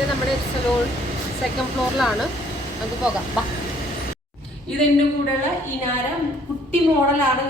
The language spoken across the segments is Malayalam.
നേരെ നമ്മുടെ സലോൺ സെക്കൻഡ് ഫ്ലോറിലാണ് നമുക്ക് പോകാം. ബാ. ഇതെന്റെ കൂടെയുള്ള ഇനാര കുട്ടി മോഡലാണ്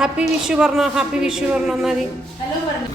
ഹാപ്പി വിഷു പറഞ്ഞോ? ഹാപ്പി വിഷു പറഞ്ഞോ എന്നാ ഹലോ പറഞ്ഞു?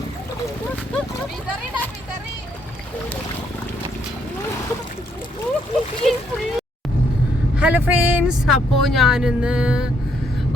ഹലോ ഫ്രണ്ട്സ് അപ്പോൾ ഞാനിന്ന്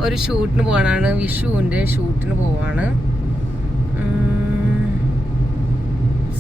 ഒരു ഷൂട്ടിന് പോകാനാണ് വിഷുവിന്റെ ഷൂട്ടിന് പോവാണ്.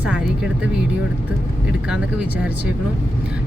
സാരി സാരിയൊക്കെ എടുത്ത് വീഡിയോ എടുത്ത് എടുക്കാന്നൊക്കെ വിചാരിച്ചേക്കണു.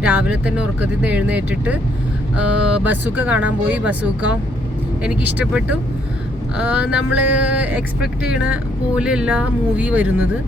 രാവിലെ തന്നെ ഉറക്കത്തിൽ നിന്ന് എഴുന്നേറ്റിട്ട് ബസൂക്ക കാണാൻ പോയി. ബസൂക്ക എനിക്കിഷ്ടപ്പെട്ടു. നമ്മൾ എക്സ്പെക്റ്റ് ചെയ്യണ പോലെയല്ല മൂവി വരുന്നത്.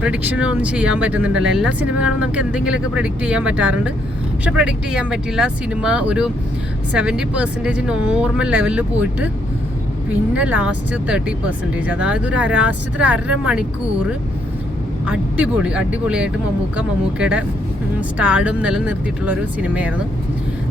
പ്രഡിക്ഷനൊന്നും ചെയ്യാൻ പറ്റുന്നുണ്ടല്ലോ. എല്ലാ സിനിമ കാണുമ്പോൾ നമുക്ക് എന്തെങ്കിലുമൊക്കെ പ്രഡിക്റ്റ് ചെയ്യാൻ പറ്റാറുണ്ട്. പക്ഷെ പ്രഡിക്റ്റ് ചെയ്യാൻ പറ്റില്ല സിനിമ ഒരു സെവന്റി പെർസെന്റേജ് നോർമൽ ലെവലിൽ പോയിട്ട് പിന്നെ ലാസ്റ്റ് തേർട്ടി പെർസെന്റേജ് അതായത് ഒരു ലാസ്റ്റത്തിൽ അര മണിക്കൂർ അടിപൊളി അടിപൊളിയായിട്ട് മമ്മൂക്ക മമ്മൂക്കയുടെ സ്റ്റാർഡും നിലനിർത്തിയിട്ടുള്ള ഒരു സിനിമയായിരുന്നു.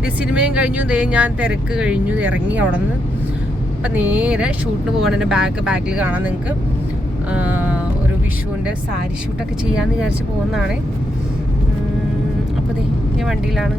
ഈ സിനിമയും കഴിഞ്ഞു. ദേ ഞാൻ തിരക്ക് കഴിഞ്ഞു. ഇറങ്ങി അവിടെ നിന്ന് ഇപ്പം നേരെ ഷൂട്ടിന് പോകണം എന്റെ ബാക്ക് ബാക്കിൽ കാണാൻ നിങ്ങൾക്ക് ഒരു വിഷുവിന്റെ സാരി ഷൂട്ടൊക്കെ ചെയ്യാമെന്ന് വിചാരിച്ച് പോകുന്നതാണ്. ഞാൻ വണ്ടിയിലാണ്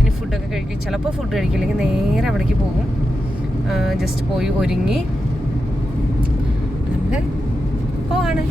ഇനി ഫുഡൊക്കെ കഴിക്കും. ചിലപ്പോൾ ഫുഡ് കഴിക്കില്ലെങ്കിൽ നേരെ അവിടേക്ക് പോകും. ജസ്റ്റ് പോയി ഒരുങ്ങി നമ്മൾ പോവാണ്.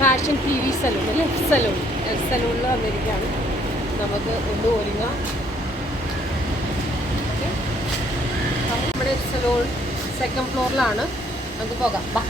ഫാഷൻ ടി വി സലൂൺ അല്ലേ? സലൂൺ സലൂണിൽ വന്നിരിക്കുകയാണ്. നമുക്ക് ഒന്ന് ഒരുങ്ങാം. നമ്മുടെ സലൂൺ സെക്കൻഡ് ഫ്ലോറിലാണ് നമുക്ക് പോകാം. ബാ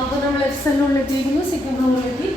അപ്പോൾ നമ്മൾ എഫ് സെല്ലുള്ളിട്ടിരിക്കുന്നു സെക്കൻഡ് ഫ്ലോറിലേക്ക്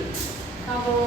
അപ്പോൾ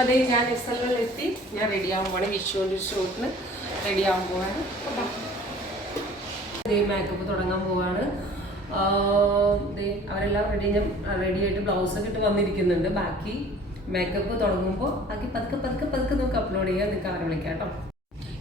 അതേ ഞാൻ എഫ് എത്തി ഞാൻ റെഡി ആവാൻ പോണേ വിഷുവിന്റെ ഷോട്ടിന് റെഡി ആവാൻ പോവാണ്. മേക്കപ്പ് തുടങ്ങാൻ പോവാണ്. അവരെല്ലാം റെഡി ഞാൻ റെഡി ആയിട്ട് ബ്ലൗസൊക്കെ ഇട്ട് വന്നിരിക്കുന്നുണ്ട്. ബാക്കി മേക്കപ്പ് തുടങ്ങുമ്പോൾ ബാക്കി പതുക്കെ പതുക്കെ പതുക്കെ നമുക്ക് അപ്ലോഡ് ചെയ്യാം. നിങ്ങൾക്ക് അവരെ വിളിക്കാം കേട്ടോ.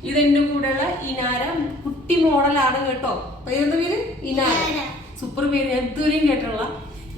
ഇതെന്റെ കൂടെയുള്ള ഇനാര. കുട്ടി മോഡലാണ് കേട്ടോ. പേരെന്താ പേര്? ഇനാര. സൂപ്പർ പേര്. ഞാൻ ഇതുവരെയും കേട്ടുള്ള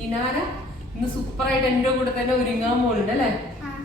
ഇനാര. ഇന്ന് സൂപ്പറായിട്ട് എന്റെ കൂടെ തന്നെ ഒരുങ്ങാൻ പോകുന്നുണ്ട് അല്ലേ?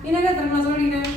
ഇനാര എത്ര ക്ലാസ് പഠിക്കുന്നത്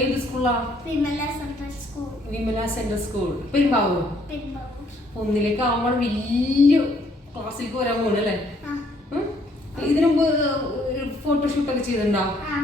ഏത് സ്കൂളാ? Vimala central school. പെരുമ്പാവൂർ? ഒന്നിലേക്ക് ആവുമ്പോൾ വലിയ ക്ലാസ്സിലേക്ക് വരാൻ പോണല്ലേ? അല്ലേ? ഇതിനു മുമ്പ് ഫോട്ടോഷൂട്ടൊക്കെ ചെയ്തിട്ടുണ്ടോ? ആ.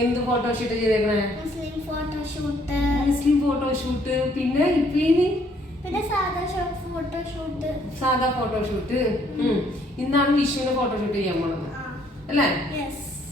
എന്ത് ഫോട്ടോഷൂട്ട് ചെയ്തേക്കണേ? മുസ്ലിം ഫോട്ടോഷൂട്ട് ഫോട്ടോഷൂട്ട് പിന്നെ പിന്നെ സാധാ ഫോട്ടോഷൂട്ട് സാധാ ഫോട്ടോഷൂട്ട് ഇന്നാണ് വിഷുവിന്റെ ഫോട്ടോഷൂട്ട് ചെയ്യാൻ പോണത്. അല്ലേ?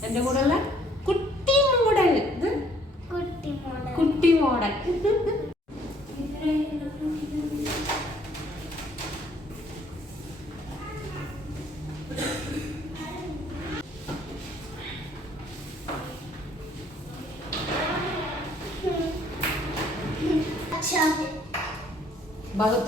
എന്റെ കൂടെ കുട്ടി മോഡൽ ഇത്? കുട്ടി മോഡൽ.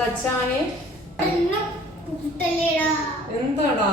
അച്ചായേ എന്നെ കൂട്ടല്ലേടാ എന്താടാ?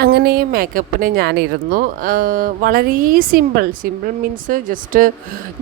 അങ്ങനെ മേക്കപ്പിന് ഞാനിരുന്നു. വളരെ സിമ്പിൾ സിമ്പിൾ മീൻസ് ജസ്റ്റ്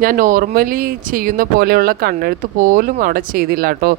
ഞാൻ നോർമലി ചെയ്യുന്ന പോലെയുള്ള കണ്ണെടുത്ത് പോലും അവിടെ ചെയ്തില്ല കേട്ടോ.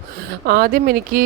ആദ്യം എനിക്ക്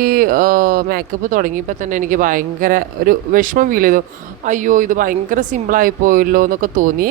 മേക്കപ്പ് തുടങ്ങിയപ്പോൾ തന്നെ എനിക്ക് ഭയങ്കര ഒരു വിഷമം ഫീൽ ചെയ്തു. അയ്യോ ഇത് ഭയങ്കര സിമ്പിളായി പോയല്ലോ എന്നൊക്കെ തോന്നി.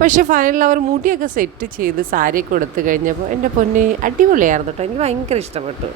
പക്ഷെ ഫൈനലിൽ അവർ മുടിയൊക്കെ സെറ്റ് ചെയ്ത് സാരിയൊക്കെ എടുത്തു കഴിഞ്ഞപ്പോൾ എന്റെ പൊന്നെ അടിപൊളിയായിരുന്നു കേട്ടോ. എനിക്ക് ഭയങ്കര ഇഷ്ടപ്പെട്ടു.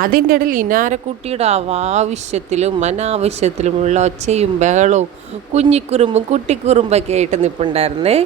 അതിന്റെ ഇടയിൽ ഇനാരക്കുട്ടിയുടെ ആവശ്യത്തിലും അനാവശ്യത്തിലുമുള്ള ഒച്ചയും ബഹളവും കുഞ്ഞിക്കുറുമ്പും കുട്ടിക്കുറുമ്പൊക്കെ ആയിട്ട് നിൽപ്പുണ്ടായിരുന്നേ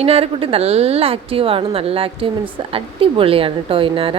ഇനാരക്കുട്ടി നല്ല ആക്റ്റീവാണ് നല്ല ആക്റ്റീവ് മീൻസ് അടിപൊളിയാണ് കേട്ടോ ഇനാര.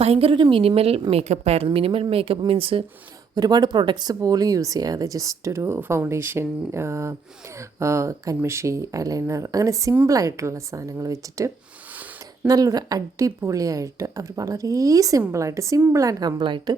ഭയങ്കര ഒരു മിനിമൽ മേക്കപ്പ് ആയിരുന്നു. മിനിമൽ മേക്കപ്പ് മീൻസ് ഒരുപാട് പ്രൊഡക്ട്സ് പോലും യൂസ് ചെയ്യാതെ ജസ്റ്റ് ഒരു ഫൗണ്ടേഷൻ കൺമഷി ഐലൈനർ അങ്ങനെ സിമ്പിളായിട്ടുള്ള സാധനങ്ങൾ വെച്ചിട്ട് നല്ലൊരു അടിപൊളിയായിട്ട് അവർ വളരെ സിമ്പിളായിട്ട് സിമ്പിൾ ആൻഡ് ഹമ്പിളായിട്ട്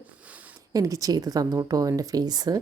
എനിക്ക് ചെയ്ത് തന്നു കേട്ടോ എന്റെ ഫേസ്.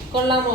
കൊള്ളാമോ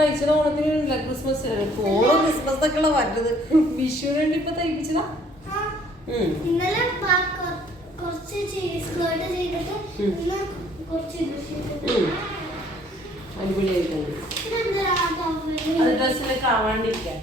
തയ്ച്ചത് ഓണത്തിന് ക്രിസ്മസ് ഓണം ക്രിസ്മസ് ഒക്കെയുള്ള വരുന്നത് വിഷുവിന് വേണ്ടി ഇപ്പൊ തയ്പ്പിച്ചതാ? ഇന്നലെ കുറച്ച് സ്കേർട്ട് ചെയ്തിട്ട്. കുറച്ച് അടിപൊളിയായിട്ടുണ്ട്. അത് ഡ്രസ്സിലൊക്കെ ആവാണ്ടിരിക്കാൻ.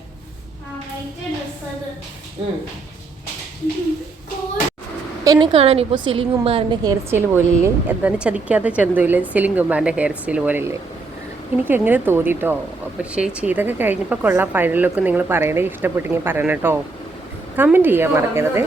എന്നെ കാണാൻ ഇപ്പോൾ സിലിം കുമാറിന്റെ ഹെയർ സ്റ്റൈൽ പോലില്ലേ? എന്താണ് ചതിക്കാത്ത ചന്തമില്ലേ സിലിം കുമാറിന്റെ ഹെയർ സ്റ്റൈൽ പോലില്ലേ? എനിക്ക് എങ്ങനെ തോന്നിട്ടോ? പക്ഷേ ചെയ്തൊക്കെ കഴിഞ്ഞപ്പോൾ കൊള്ളാം. ഫൈനൽ ലുക്ക് നിങ്ങൾ പറയണേ ഇഷ്ടപ്പെട്ടെങ്കിൽ പറയണം കേട്ടോ. കമന്റ് ചെയ്യാൻ മറക്കരുത്.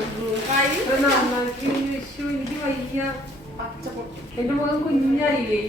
കുഞ്ഞായില്ലേ?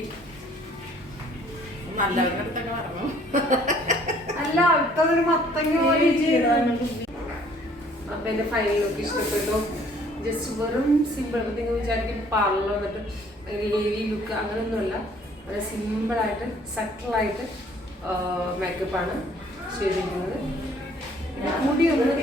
നല്ലവരുടെ അടുത്തൊക്കെ പറഞ്ഞു. അല്ല അടുത്തൊരു മത്തങ്ങ പോലെ അപ്പൊ എന്റെ ഫൈനൽ ലുക്ക് ഇഷ്ടപ്പെട്ടു. ജസ്റ്റ് വെറും സിമ്പിൾ നിങ്ങൾ വിചാരിക്കും പാർലർ വന്നിട്ട് ഹെവി ലുക്ക് അങ്ങനെയൊന്നുമല്ല വളരെ സിമ്പിളായിട്ട് സട്ടിലായിട്ട് മേക്കപ്പാണ് ചെയ്തിരിക്കുന്നത്. മുടിയൊന്നും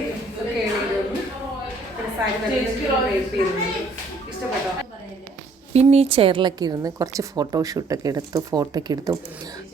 പിന്നെ സാരി നല്ല റേപ്പ് ചെയ്തിട്ടുണ്ട്. ഇഷ്ടപ്പെട്ടോ? പിന്നെ ഈ ചെയറിലൊക്കെ ഇരുന്ന് കുറച്ച് ഫോട്ടോ എടുത്തു ഫോട്ടോ ഒക്കെ എടുത്തു.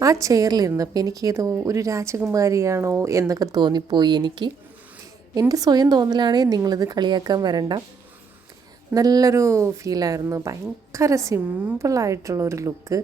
ആ ചെയറിലിരുന്നപ്പോൾ എനിക്കേതോ ഒരു രാജകുമാരിയാണോ എന്നൊക്കെ തോന്നിപ്പോയി എനിക്ക്. എന്റെ സ്വയം തോന്നലാണെങ്കിൽ നിങ്ങളിത് കളിയാക്കാൻ വരണ്ട. നല്ലൊരു ഫീലായിരുന്നു. ഭയങ്കര സിമ്പിളായിട്ടുള്ളൊരു ലുക്ക്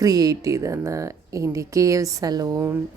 ക്രിയേറ്റ് ചെയ്ത് എന്നാൽ എന്റെ കേവ് സലോൺ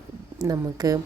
നമുക്ക്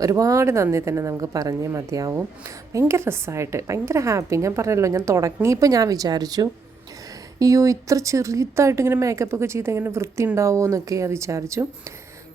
ഒരുപാട് നന്ദി തന്നെ നമുക്ക് പറഞ്ഞേ മതിയാവും. ഭയങ്കര രസമായിട്ട് ഭയങ്കര ഹാപ്പി. ഞാൻ പറഞ്ഞല്ലോ ഞാൻ തുടങ്ങിയപ്പോൾ ഞാൻ വിചാരിച്ചു അയ്യോ ഇത്ര ചെറുതായിട്ട് ഇങ്ങനെ മേക്കപ്പ് ഒക്കെ ചെയ്ത് എങ്ങനെ വൃത്തി ഉണ്ടാവുമോ എന്നൊക്കെ വിചാരിച്ചു.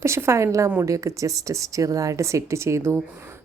പക്ഷെ ഫൈനൽ ആ മുടിയൊക്കെ ജസ്റ്റ് ചെറുതായിട്ട് സെറ്റ് ചെയ്തു.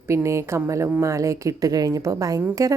പിന്നെ കമ്മലും മാലയൊക്കെ ഇട്ട് കഴിഞ്ഞപ്പോൾ ഭയങ്കര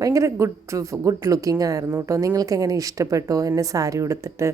ഭയങ്കര ഗുഡ് ഗുഡ് ലുക്കിംഗ് ആയിരുന്നു കേട്ടോ നിങ്ങൾക്ക് എങ്ങനെ ഇഷ്ടപ്പെട്ടോ? എന്നെ സാരി ഉടുത്തിട്ട്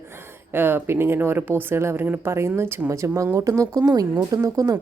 പിന്നെ ഞാൻ ഓരോ പോസ്റ്റുകൾ അവരിങ്ങനെ പറയുന്നു. ചുമ്മാ ചുമ്മാ അങ്ങോട്ട് നോക്കുന്നു ഇങ്ങോട്ട് നോക്കുന്നു.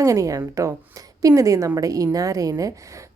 അങ്ങനെയാണ് കേട്ടോ പിന്നെ ഇത് നമ്മുടെ ഇനാരേനെ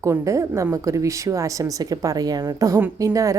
കൊണ്ട് നമുക്കൊരു വിഷു ആശംസയ്ക്ക് പറയുകയാണ് കേട്ടോ ഇനാര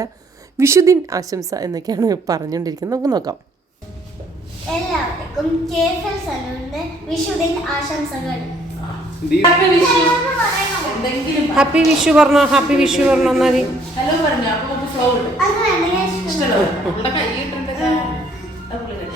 വിഷുദിൻ ആശംസ എന്നൊക്കെയാണ് പറഞ്ഞുകൊണ്ടിരിക്കുന്നത്. നമുക്ക് നോക്കാം. എല്ലാവർക്കും കേഫൽ സലൂണിന്റെ വിഷുദിൻ ആശംസകൾ. എന്തെങ്കിലും ഹാപ്പി വിഷു. പറഞ്ഞോ ഹാപ്പി വിഷു പറഞ്ഞോ എന്നാൽ ഹലോ പറഞ്ഞു കൈ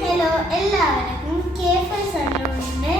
ഹലോ എല്ലാവർക്കും സലൂണിന്റെ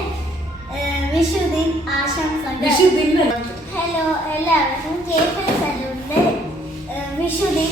വിഷുദിൻ ആശംസകൾ. ദിനം ഹലോ എല്ലാവർക്കും ഏഹ്, വിഷുദിൻ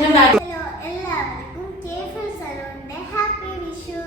എല്ലാവർക്കും ഹാപ്പി വിഷു.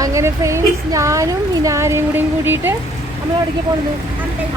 അങ്ങനെ ഫ്രണ്ട്സ് ഞാനും ഹിനാരയും കൂടിയും കൂടിയിട്ട് നമ്മൾ എവിടേക്ക് പോകുന്നു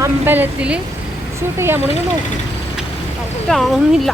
അമ്പലത്തിൽ. ഷൂട്ട് ചെയ്യാൻ പോണെങ്കിൽ നോക്കും. കാണുന്നില്ല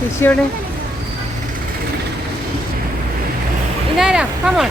വിഷയോടെ ഇനാരാ കമോൺ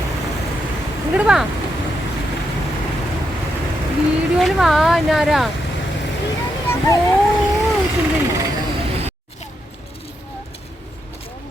ഇങ്ങോട്ട് വാ. വീഡിയോയിൽ വാ എന്നാരാ ഓ സുന്ദരി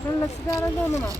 വെള്ളച്ചിട്ടാണെന്ന് തോന്നുന്നു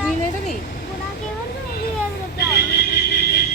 വീണേട്ട് നീ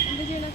എന്ത് ചെയ്യണം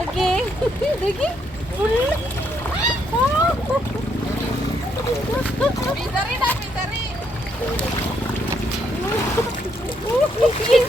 ഓക്കേ ഇതൊക്കെ ഫുള്ള്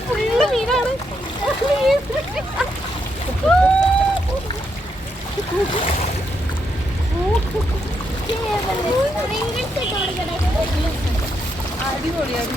ഫുള്ള് മീനാണ് അടിപൊളിയാണ്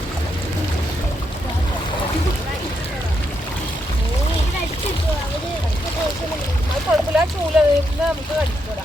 അത് കുഴപ്പമില്ല ചൂല നമുക്ക് കടിക്കൂടാ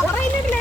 അവരുടെ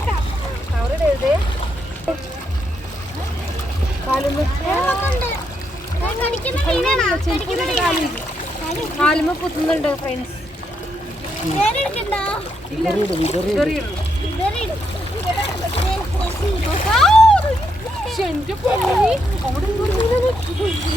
കാലുമ കുത്തുന്നുണ്ട് ഫ്രണ്ട്സ് എന്റെ പൊന്നി അവിടെ ഇവിടെ മീനാണ്.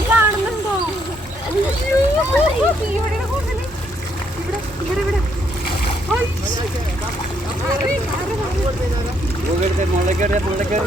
കാണുന്നുണ്ടോ ഇവിടെ ഇവിടെ കൂടുതൽ. ഇവിടെ ഇവിടെ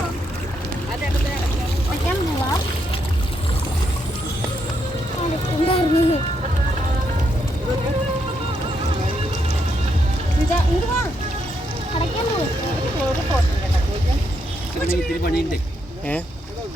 ഇവിടെ ഇത്തിരി പണിയുണ്ട്.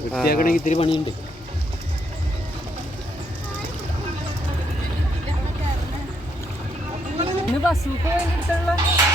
വൃത്തിയാക്കണമെങ്കിൽ ഇത്തിരി പണിയുണ്ട്. ഇത് ബസ്സൂക്ക് വേണ്ടി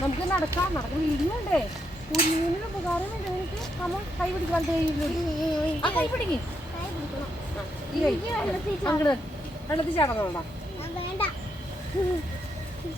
നമുക്ക് നടക്കാം. നടക്കാൻ വീഡിയോ ഉണ്ടേ കുഞ്ഞിന് ഉപകാരം ഉണ്ട്. നിനക്ക് അമ്മ കൈ പിടിക്കാൻ ആ കൈ പിടിക്കും. അങ്ങോട്ട് വെള്ളത്തിൽ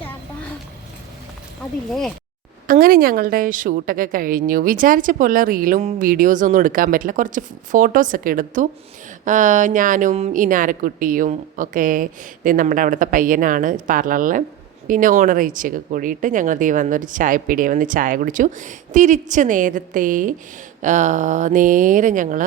ചാട്ടാ അതില്ലേ? അങ്ങനെ ഞങ്ങളുടെ ഷൂട്ടൊക്കെ കഴിഞ്ഞു. വിചാരിച്ച പോലെ റീലും വീഡിയോസും ഒന്നും എടുക്കാൻ പറ്റില്ല. കുറച്ച് ഫോട്ടോസൊക്കെ എടുത്തു. ഞാനും ഇനാരക്കുട്ടിയും ഒക്കെ. നമ്മുടെ അവിടുത്തെ പയ്യനാണ് പാർലറിൽ പിന്നെ ഓണറേച്ചൊക്കെ കൂടിയിട്ട് ഞങ്ങൾ ദൈവം വന്നൊരു ചായപ്പീടിയെ വന്ന് ചായ കുടിച്ചു. തിരിച്ച് നേരത്തെ നേരെ ഞങ്ങൾ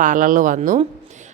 പാർലറിൽ വന്നു.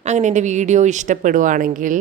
അങ്ങനെ എന്റെ വീഡിയോ ഇഷ്ടപ്പെടുവാണെങ്കിൽ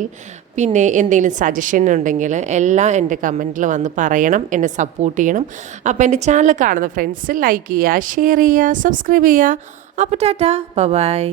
പിന്നെ എന്തെങ്കിലും സജഷൻ ഉണ്ടെങ്കിൽ എല്ലാം എന്റെ കമന്റിൽ വന്ന് പറയണം എന്നെ സപ്പോർട്ട് ചെയ്യണം. അപ്പോൾ എന്റെ ചാനൽ കാണുന്ന ഫ്രണ്ട്സ് ലൈക്ക് ചെയ്യുക ഷെയർ ചെയ്യുക സബ്സ്ക്രൈബ് ചെയ്യുക. അപ്പോൾ ടാറ്റാ ബൈ